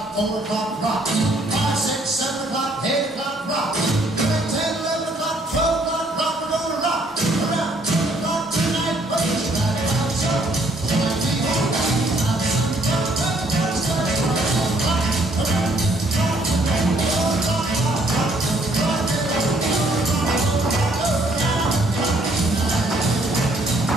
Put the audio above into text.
top, over top, rock.